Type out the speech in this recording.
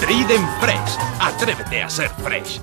Triden Fresh. Atrévete a ser fresh.